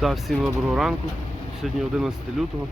Та всім доброго ранку. Сьогодні 11 лютого.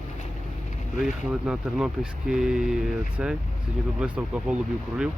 Приїхали на Тернопільський цей. Сьогодні тут виставка голубів кролів.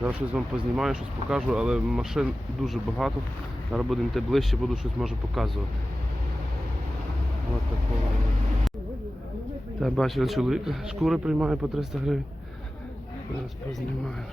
Зараз щось вам познімаю, щось покажу, але машин дуже багато. Зараз будемо йти ближче, буду щось може показувати. От такого. Та бачили чоловіка, шкури приймає по 300 гривень. Зараз познімаю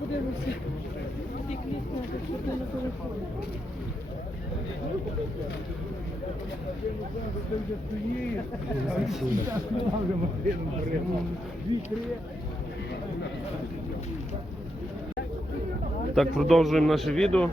подивлюся. Так, продовжуємо наше відео.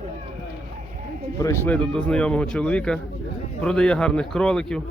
Прийшли до, до знайомого чоловіка. Продає гарних кроликів.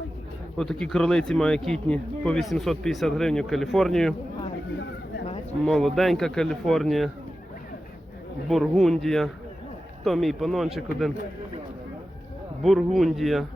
Отакі кролиці має кітні по 850 гривень в Каліфорнію. Молоденька Каліфорнія. Бургундія. То мій панончик один. Бургундія.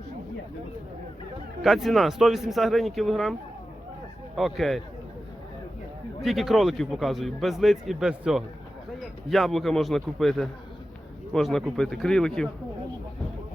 Яка ціна? 180 гривень кілограм? Окей. Тільки кроликів показую, без лиць і без цього. Яблука можна купити. Можна купити криликів,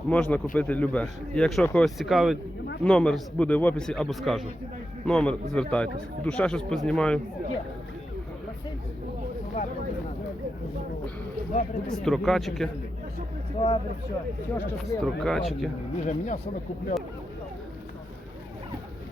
можна купити любеш. І якщо когось цікавить, номер буде в описі або скажу. Номер звертайтесь. Душа щось познімаю. Строкачики. Строкачики.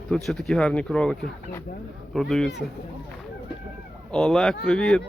Тут ще такі гарні кролики продаються. Олег, привіт!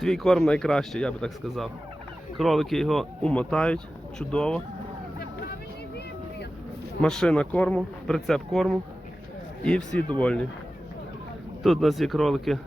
Твій корм найкращий, я би так сказав. Кролики його умотають чудово. Машина корму, прицеп корму і всі довольні. Тут у нас є кролики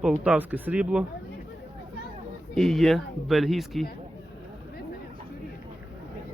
полтавське срібло і є бельгійський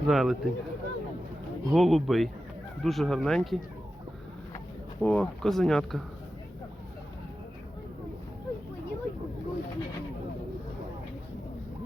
велетень. Голубий. Дуже гарненький. О, козенятка.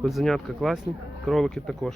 Козенятка класні, кролики також.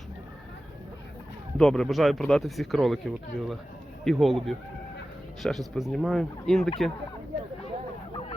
Добре, бажаю продати всіх кроликів тобі, Олег. І голубів. Ще щось познімаю. Індики.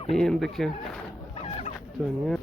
Індики. То ні.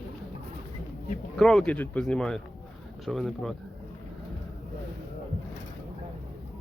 Кролики чуть познімаю, якщо ви не проти.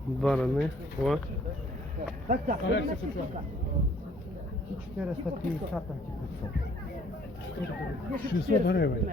Барани. О. Так, так, ті 450, там ті 500. 600 гривень.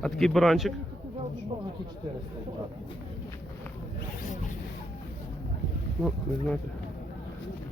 А такий баранчик? Ну, не знаєте.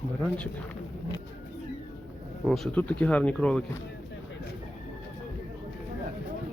Баранчик. О, ще тут такі гарні кролики.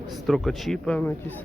Строкачі, певно, якісь.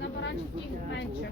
На баранчиків менше.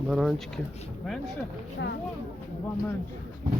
Баранчики. Менше? Так. Два менше.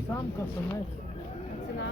Самка, самець. Ціна.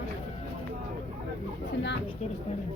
Ціна 400 гривень.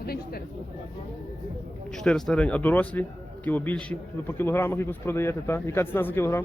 1,400. 400 гривень. А дорослі? Кіло більші. Ви по кілограмах якось продаєте, так? Яка ціна за кілограм?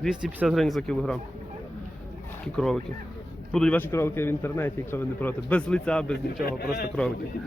250 гривень за кілограм. Такі кролики. Будуть ваші кролики в інтернеті, якщо ви не проти. Без лиця, без нічого, просто кролики.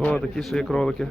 О, такі ще є кролики.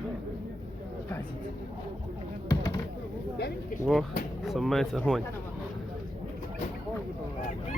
Ох, самець огонь.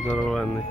Здоровенний.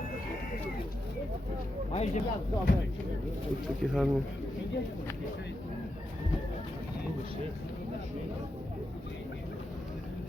Тут такі гарні.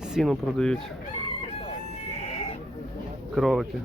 Сіно продають. Кролики.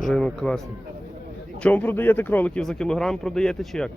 Ринок класний. Чому продаєте кроликів за кілограм продаєте чи як?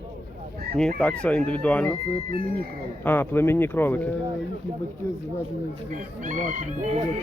Ні, так все індивідуально. Це племінні кролики. А, племінні кролики. Це їхні батьки зведені з Словаччини,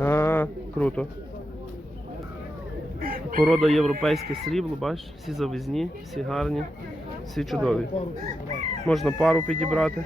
А, круто. Порода європейське срібло, бачиш, всі завізні, всі гарні, всі чудові. Можна пару підібрати.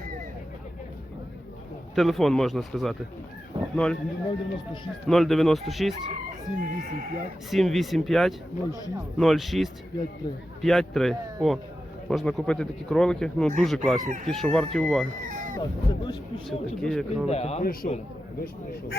Телефон можна сказати. 0 096 096 785 785 06 06 53. 53. О, Можна купити такі кролики, ну дуже класні, такі, що варті уваги. Це дощ Це пішов, чи такі дощ кролики. а? Прийшов. Дощ прийшов.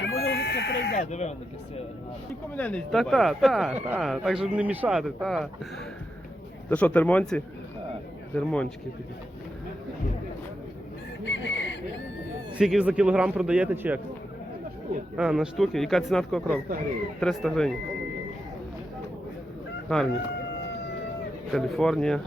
Чи може вже це прийде, диви он таке все. Тільки мене не Та та, та, та, так щоб не мішати, та. Це що, термонці? Так. Термончики такі. Скільки за кілограм продаєте чи як? А, на штуки. Яка ціна такого кролика? 300 гривень. Гарні. Каліфорнія.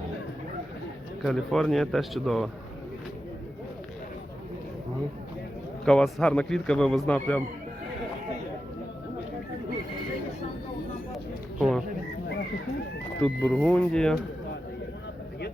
Каліфорнія теж чудова. Така у вас гарна квітка вивозна прям. О. Тут Бургундія.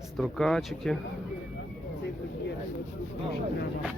Строкачики.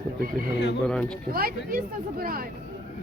Ось такі гарні баранчики. Давайте місто забираємо.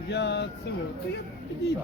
Я цього, то я підійду.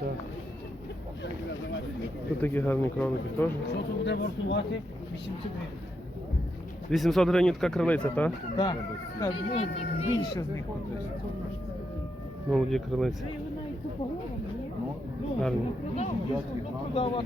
Так. Тут такі гарні кролики теж. Що тут буде вартувати? 800 гривень. 800 гривень така крилиця, так? Так, так, ну, більше з них. Молоді крилиці. Гарні.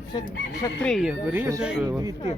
Ще, ще три є, ріже Шила. і дві тих.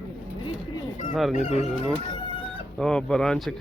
Гарні дуже, ну. О, баранчик.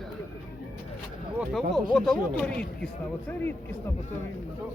От, от, от, от рідкісна, оце рідкісна, бо це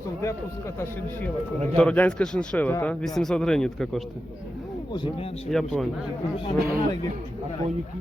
совдеповська та шиншила. То радянська шиншила, Так, так? так. 800 гривень така коштує. Ну, може менше. Я понял. А то які?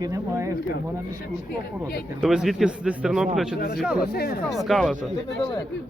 Немає, в Термона шкурку порода. То ви звідки з десь Тернополя чи десь звідки? це скала. То.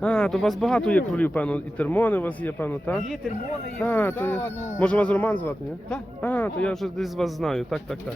А, то у вас багато є кролів, певно. І термони у вас є, певно, так? Є термони, є А, то я... ну. Може вас Роман звати, ні? Так. А, то я вже десь вас знаю. Так, так, так.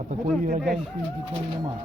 А такої радянської дітей немає.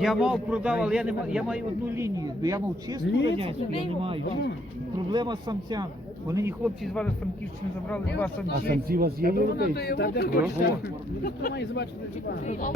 Я мав продав, але я не маю, я маю одну лінію, бо я мав чисту радянську, я не маю. Проблема з самцями. Вони ні хлопці з вас з Франківщини забрали два самці. А самці у вас є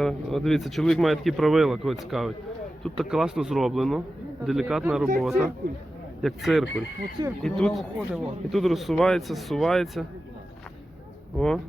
Е, От дивіться, чоловік має такі правила, кого цікавить. Тут так класно зроблено, делікатна робота, як циркуль. І тут- І тут розсувається, зсувається. О.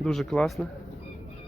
Дуже класно.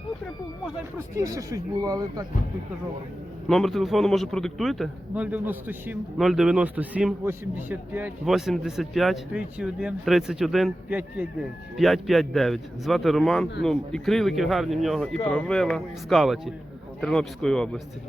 Ну, треба, можна і простіше щось було, але так як ти казав. Номер телефону може продиктуєте? 097 097 85 85 31 31 559. 559. Звати Роман. Ну, і крилики гарні в нього, і правила в скалаті Тернопільської області.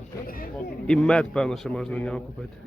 І мед, певно, ще можна в нього купити.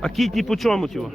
А кітні по чому цього?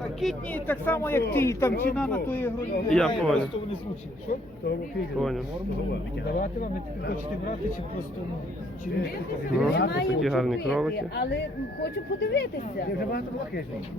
А кітні так само, як ти, там ціна на тої грозі. Я понял. Просто вони звучать. Що? Поняв. Давати вам, ви хочете брати, чи просто, ну, чи не Ну, Маю такі гарні купити, кролики. Але хочу подивитися,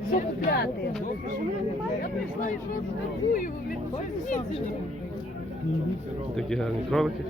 що купляти. Я прийшла і просто працюю. Такі гарні кролики.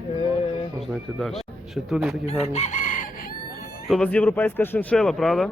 Можна йти далі. Ще тут є такі гарні. То у вас європейська шиншила, правда?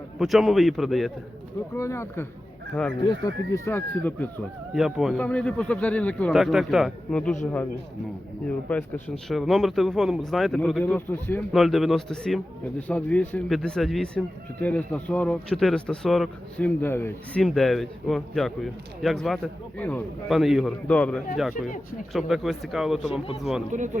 По чому ви її продаєте? Кролятка. Гарні. 350 всі до 500. Я Там понял. не йде по 150 гривень за кілограм. Так, так, так. Ну дуже гарні. Ну, Європейська шиншила. Номер телефону знаєте? продиктуйте? 097, 097 58, 58 440, 440 79. 79. О, дякую. Як звати? Ігор. Пане Ігор. Добре, дякую. Щоб так когось цікавило, то вам подзвонимо. То не то,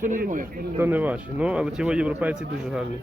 то не моє. То не ваші. Ну, але ті во європейці дуже гарні.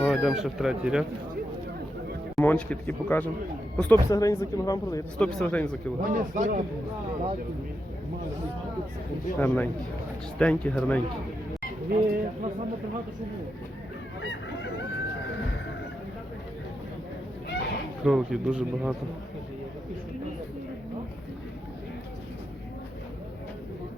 О, йдемо ще в третій ряд. Мончики такі покажемо. По 150 гривень за кілограм продаєте? 150 гривень за кілограм. Гарненькі. Чистенькі, гарненькі. Кроликів дуже багато.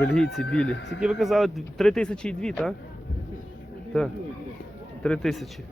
Бельгійці білі. Скільки ви казали? Три тисячі і дві, так? Так. Три тисячі.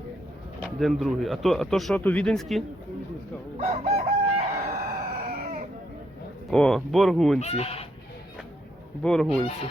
Один другий. А то, а то що, то віденські? О, боргунці. Боргунці.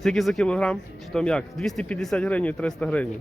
Скільки за кілограм? Чи там як? 250 гривень 300 гривень.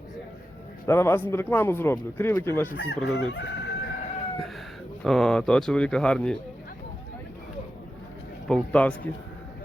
Зараз вас рекламу зроблю. Крилики ваші всі продадуться. О, того чоловіка гарні. Полтавські.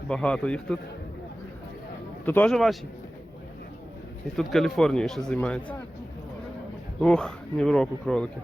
Багато їх тут. То теж ваші? І тут Каліфорнією ще займається. Ух, ні в року кролики.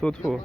Тут фу.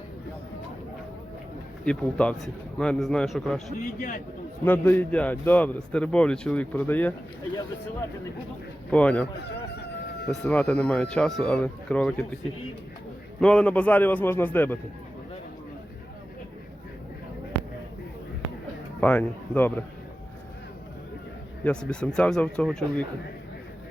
І полтавці. Навіть не знаю, що краще. Надоїдять, добре. З Теребовлі чоловік продає. А я висилати не буду. Поняв. Висилати немає часу, але кролики такі. Ну, але на базарі вас можна здебати. Пані, добре. Я собі самця взяв цього чоловіка.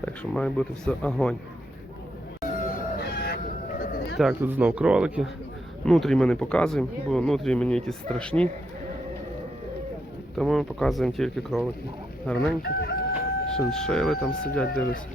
Так що має бути все огонь. Так, тут знов кролики. Нутрі ми не показуємо, бо нутрі мені якісь страшні. Тому ми показуємо тільки кролики. Гарненькі. Шиншили там сидять, дивлюся.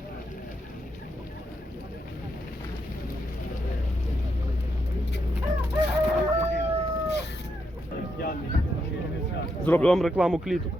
Зроблю вам рекламу кліток.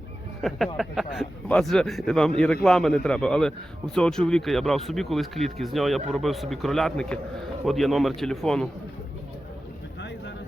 Вас же вам і реклами не треба, але у цього чоловіка я брав собі колись клітки, з нього я поробив собі кролятники. От є номер телефону.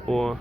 О,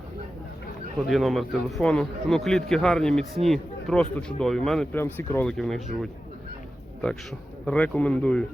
от є номер телефону. Ну, клітки гарні, міцні, просто чудові. У мене прям всі кролики в них живуть. Так що рекомендую.